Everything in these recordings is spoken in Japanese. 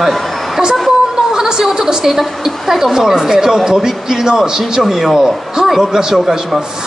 はい。ガシャポンのお話をちょっとしていただきたいと思そううんですけれども。今日とびっきりの新商品をはい。僕が紹介します、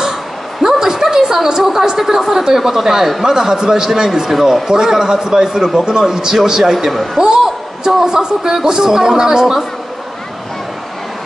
なんとヒカキンさんが紹介してくださるということで、はい、まだ発売してないんですけどこれから発売する僕の一押しアイテム。おじゃあ早速ご紹介お願いします。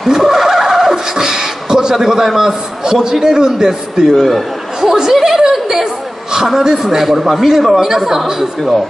こちらでございます。ほじれるんですっていう。ほじれるんです。花ですね。これまあ見ればわかると思うんですけど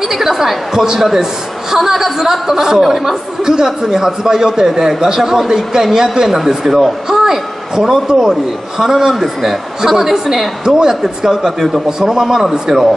見てください。こちらです。花がずらっと並んでおります。9月に発売予定でガシャポンで1回200円なんですけどはい。この通り花なんですね。花ですね。どうやって使うかというともうそのままなんですけど。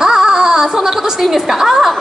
ああそんなことしていいんですか？ああ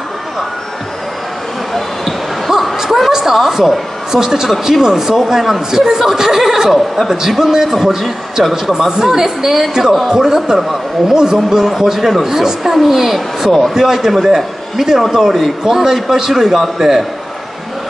あ聞こえました？そうそしてちょっと気分爽快なんですよ。気分爽快。そう。やっぱ自分のやつほじっちゃうとちょっとまずい。そうですね。けどこれだったらまあ思う存分ほじれるんですよ。確かに。そう。っていうアイテムで見ての通りこんないっぱい種類があって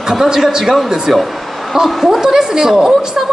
形が違うんですよ。あ本当ですね。大きさ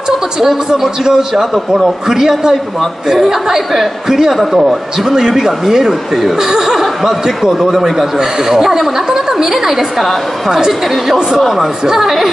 大きさも違う。しあとこのクリアタイプもあって。クリアタイプクリアだと自分の指が見えるっていう。まあ結構どうでもいい感じなんですけど。いやでもなかなか見れないですから、はい。ってる様子は。そうなんですよ。はい。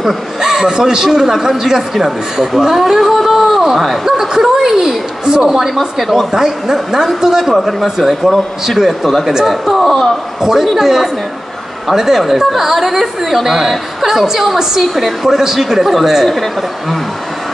まあそういうシュールな感じが好きなんです僕は。なるほど、はい。なんか黒いものもありますけど。もうだいななんとなくわかりますよねこのシルエットだけで。ちょっとこれって気になりますね。あれだよね多分あれですよね、はい。これは一応もうシークレット。これがシークレットで。シークレットで。うん、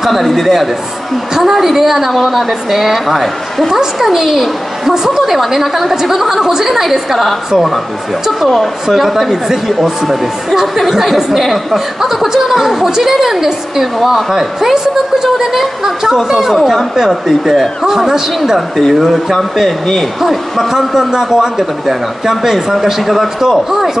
かなりレアです、かなりレアなものなんですね、はい。で確かに、まあ、外ではねなかなか自分の花ほじれないですからそうなんですよ。ちょっとそういう方にぜひおすすめです。やってみたいですね。あとこちらの「ほじれるんです」っていうのは、はい。Facebook 上でねなキャそうそうンペーンをそうキャンペーンやっていて、花診断っていうキャンペーンに、はい。まあ、簡単なこうアンケートみたいなキャンペーンに参加していただくと、はい。そ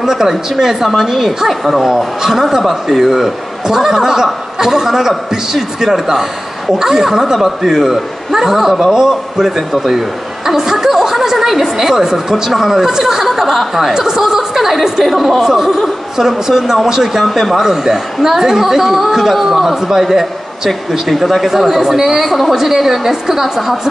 の中から1名様に、はい。あの花束っていうこの花花がこの花がびっしりつけられた大きい花束っていう花束をプレゼントという。あの咲くお花じゃないんですね。そうですこっちの花です。こっちの花束、はい。ちょっと想像つかないですけれども。そう。それもそんな面白いキャンペーンもあるんでぜひぜひ9月の発売でチェックしていただけたそうでらと思います。すね。このほじれるんです。9月発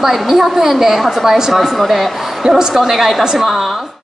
売で200円で発売しますので、よろしくお願いいたします